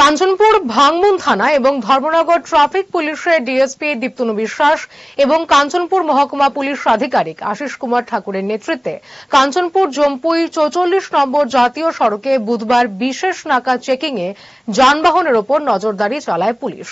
কাঞ্চনপুর ভাঙমুন থানা এবং ধর্মনগর ট্রাফিক পুলিশের ডিএসপি দীপ্তনু বিশ্বাস এবং কাঞ্চনপুর মহকুমা পুলিশ আধিকারিক আশিস কুমার ঠাকুরের নেতৃত্বে কাঞ্চনপুর জম্পুই চৌচল্লিশ নম্বর জাতীয় সড়কে বুধবার বিশেষ নাকা চেকিংয়ে যানবাহনের ওপর নজরদারি চালায় পুলিশ।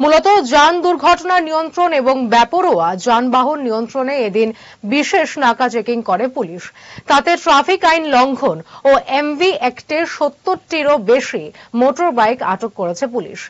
মূলত যান দুর্ঘটনা নিয়ন্ত্রণ এবং ব্যাপরোয়া যানবাহন নিয়ন্ত্রণে এদিন বিশেষ নাকা চেকিং করে পুলিশ। তাতে ট্রাফিক আইন লঙ্ঘন ও এমভি অ্যাক্টের সত্তরটিরও বেশি মোটর বাইক আটক করেছে পুলিশ।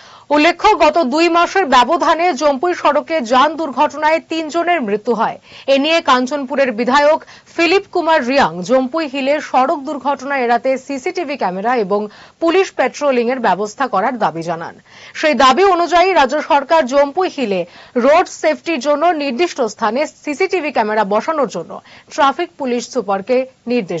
উল্লেখ্য, গত দুই মাসের ব্যবধানে জম্পুই সড়কে যান দুর্ঘটনায় তিনজনের মৃত্যু হয়। এ নিয়ে কাঞ্চনপুরের বিধায়ক ফিলিপ কুমার রিয়াং জম্পুই হিলে সড়ক দুর্ঘটনা এড়াতে সিসিটিভি ক্যামেরা এবং পুলিশ পেট্রোলিং এর ব্যবস্থা করার দাবি জানান। সেই দাবি অনুযায়ী রাজ্য সরকার জম্পুই হিলে রোড সেফটির জন্য নির্দিষ্ট স্থানে সিসিটিভি ক্যামেরা বসানোর জন্য ট্রাফিক পুলিশ সুপারকে নির্দেশ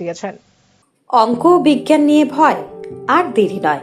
দিয়েছেন। অঙ্ক বিজ্ঞান নিয়ে ভয়, আর দেরি নয়।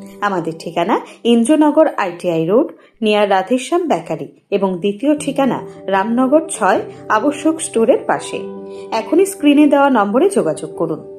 আমাদের ঠিকানা Indranagar ITI road, near Radheshyam bakery এবং দ্বিতীয় ঠিকানা রামনগর ছয় আবশ্যক স্টোরের পাশে। এখনই স্ক্রিনে দেওয়া নম্বরে যোগাযোগ করুন।